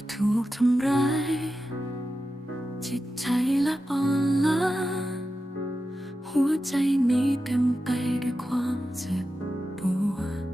ยถูกทำร้าย จิตใจและอ่อนล้า หัวใจนี้เต็มไปด้วยความเจ็บปวด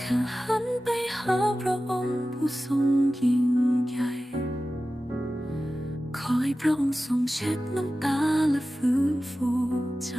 ข้าหันไปหาพระองค์ผู้ทรงยิ่งใหญ่ คอยพระองค์ทรงเช็ดน้ำตาและฟื้นฟูใจ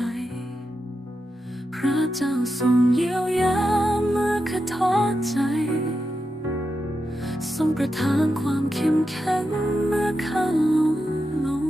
พระเจ้าทรงเยียวยาเมื่อข้าท้อใจ ประทานความเข้มแข็งเมื่อข้าล้มลง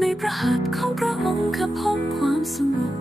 ในพระหัตถ์ของพระองค์ข้าพบความสงบ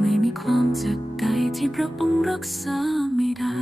ไม่มีความเจ็บใดที่พระองค์รักษาไม่ได้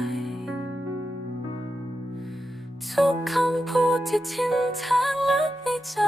ทุกคำพูดที่ทิ่มแทงลึกในใจ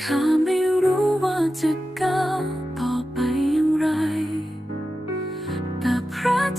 ข้าไม่รู้ว่าจะ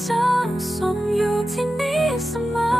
เจ้าทรงอยู่ที่นี่เสมอ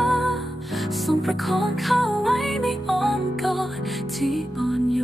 ทรงประคองเข้าไว้ในอ้อมกอดที่อ่อนโย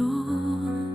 น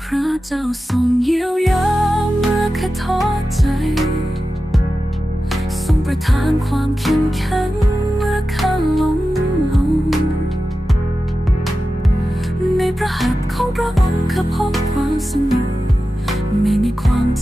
พระเจ้าทรงเยียวยาเมื่อข้าท้อใจ ทรงประทานความเข้มแข็ง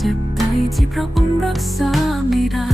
เจ็บใจที่พระองค์รักษาไม่ได้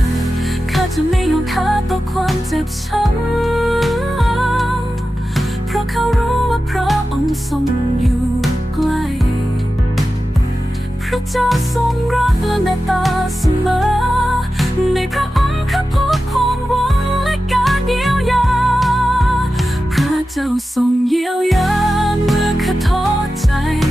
ข้าจะไม่ยอมแพ้ต่อความเจ็บช้ำเพราะเขารู้ว่าพระองค์ทรงอยู่ใกล้ พระเจ้าทรง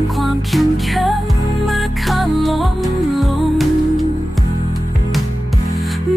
านความเข้มแข็งเมื่อข้าล้มลง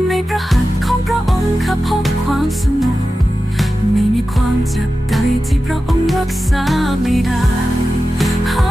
ในพระหัตของพระองค์ข้าพบความสงบไม่มีความเจ็บใดที่พระองค์รักษาไม่ได้ข้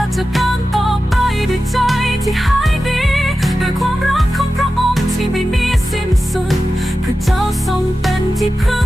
าจะเดินต่อไปด้วยใจที่หายดีด้วยความรักของพระองค์ที่ไม่มีสิ้นสุด พระเจ้าทรงเป็นที่พึ่ง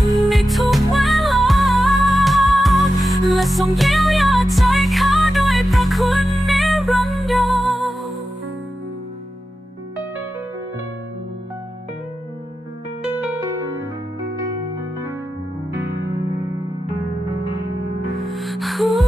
ทรงเยียวยาใจข้าด้วยพระคุณนิรันด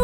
ร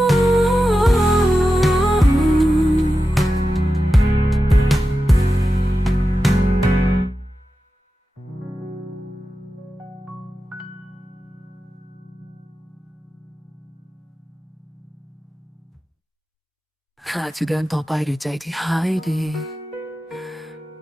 ข้าจะเดินต่อไปด้วยใจที่หายดี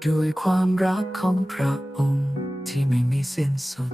ด้วยความรักของพระองค์ที่ไม่มีสิ้นสุด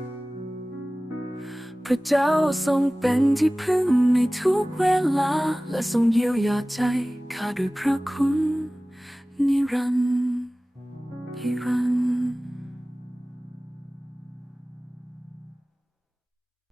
พระเจ้าทรงเป็นที่พึ่งในทุกเวลา และทรงเยียวยาใจข้าด้วยพระคุณ นิรันดร์นิรันดร์